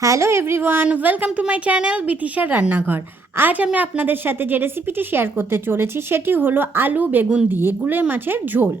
Hello everyone welcome to my channel বিথিশার রান্নাঘর আজ আমি আপনাদের সাথে যে রেসিপিটি শেয়ার করতে চলেছি, সেটি হলো আলু, বেগুন দিয়ে গুলে মাছের ঝোল।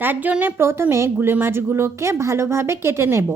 তার জন্য প্রথমে গুলে মাছগুলোকে ভালোভাবে কেটে নেব।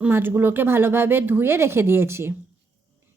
মাছগুলোকে ভালোভাবে ধুয়ে রেখে দিয়েছি।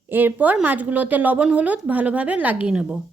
এরপর মাছগুলোতে লবণ, হলুদ ভালোভাবে লাগিয়ে নেব।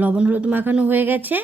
লবণ হলুদ মাখানো হয়ে গেছে।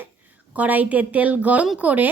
কড়াইতে তেল গরম করে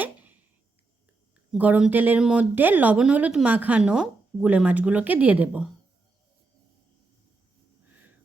গরম তেলের মধ্যে লবণ হলুদ মাখানো গুলে মাছগুলোকে দিয়ে দেব।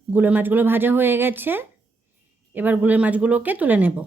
গুলে মাছগুলো ভাজা হয়ে গেছে। এবার গুলে মাছগুলোকে তুলে নেব।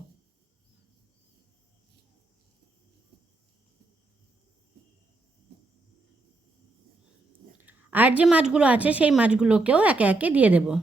আর যে মাছগুলো আছে, সেই মাছগুলোকেও একে একে দিয়ে দেবো।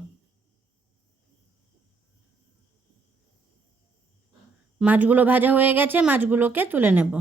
মাছগুলো ভাজা হয়ে গেছে, মাছগুলোকে তুলে নেব।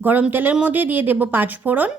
গরম তেলের মধ্যে দিয়ে দেব পাঁচ ফোড়ন,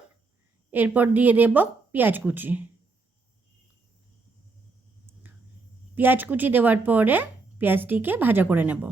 এরপর দিয়ে দেব পেঁয়াজ কুচি। পেঁয়াজ কুচি দেওয়ার পরে পেঁয়াজটিকে ভাজা করে নেব।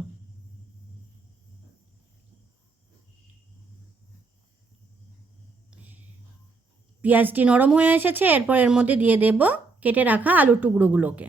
পেঁয়াজটি নরম হয়ে এসেছে, এরপর এর মধ্যে দিয়ে দেব কেটে রাখা আলুর টুকরোগুলোকে।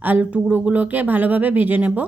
আলু টুকরোগুলোকে ভালোভাবে ভেজে নেব।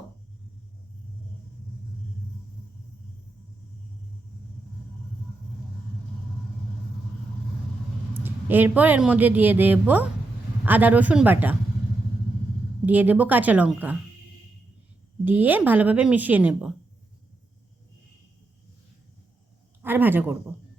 এরপর এর মধ্যে দিয়ে দেব আদা, রসুন বাটা। দিয়ে দেব কাঁচা লঙ্কা। দিয়ে ভালোভাবে মিশিয়ে নেব। আর ভাজা করব।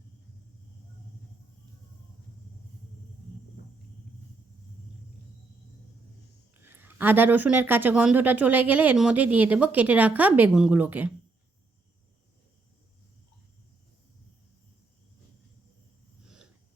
আদা রসুনের কাঁচা গন্ধটা চলে গেলে এর মধ্যে দিয়ে দেবো কেটে রাখা বেগুনগুলোকে।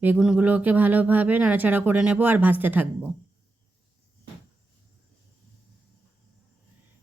বেগুনগুলোকে ভালোভাবে নাড়াচাড়া করে নেব আর ভাজতে থাকব।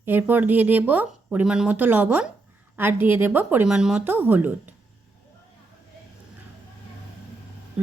এরপর দিয়ে দেব পরিমাণ মতো লবণ আর দিয়ে দেব পরিমাণ মতো হলুদ।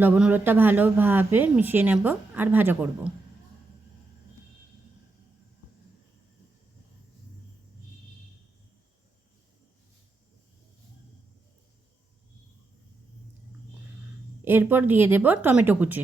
লবণ হলুদটা ভালোভাবে মিশিয়ে নেব আর ভাজা করব। এরপর দিয়ে দেব টমেটো কুচি।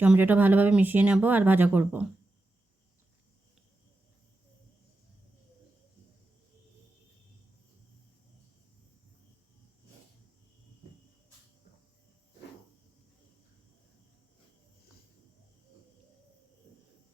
টমেটোটা ভালোভাবে মিশিয়ে নেব আর ভাজা করব।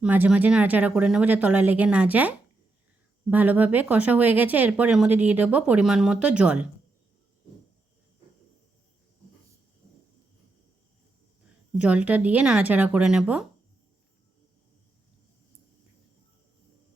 মাঝে মাঝে নাড়াচাড়া করে নেব যা তলায় লেগে না যায়। ভালোভাবে কষা হয়ে গেছে, এরপর এর মধ্যে দিয়ে দেবো পরিমাণ মতো জল। জলটা দিয়ে নাড়াচাড়া করে নেব।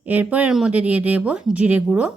এরপর এর মধ্যে দিয়ে দেব জিরে গুঁড়ো।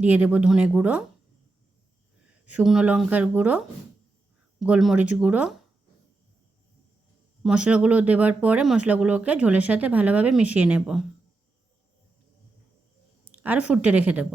দিয়ে দেব ধনে গুঁড়ো, শুকনো লঙ্কার গুঁড়ো, গোলমরিচ গুঁড়ো। মশলাগুলো দেওয়ার পরে মশলাগুলোকে ঝোলের সাথে ভালোভাবে মিশিয়ে নেব। আর ফুটতে রেখে দেব।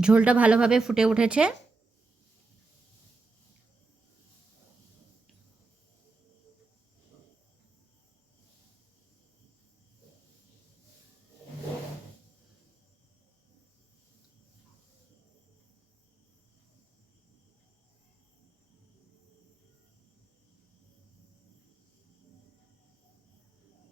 ঝোলটা ভালোভাবে ফুটে উঠেছে।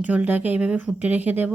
ঝোলটাকে এইভাবে ফুটতে রেখে দেব।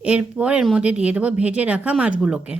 এরপর এর মধ্যে দিয়ে দেবো ভেজে রাখা মাছগুলোকে।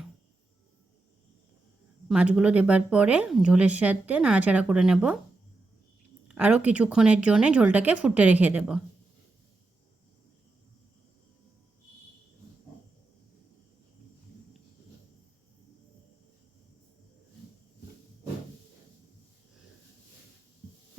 মাছগুলো দেবার পরে ঝোলের সাথে নাড়াচাড়া করে নেব। আরও কিছুক্ষণের জন্য ঝোলটাকে ফুটতে রেখে দেবো।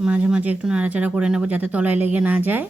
মাঝে মাঝে একটু নাড়াচাড়া করে নেব যাতে তলায় লেগে না যায়।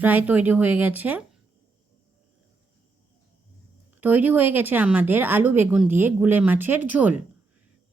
প্রায় তৈরি হয়ে গেছে। তৈরি হয়ে গেছে আমাদের আলু বেগুন দিয়ে গুলে মাছের ঝোল।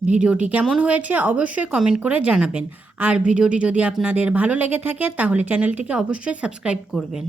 ভিডিওটি কেমন হয়েছে অবশ্যই কমেন্ট করে জানাবেন। আর ভিডিওটি যদি আপনাদের ভালো লেগে থাকে, তাহলে চ্যানেলটিকে অবশ্যই সাবস্ক্রাইব করবেন।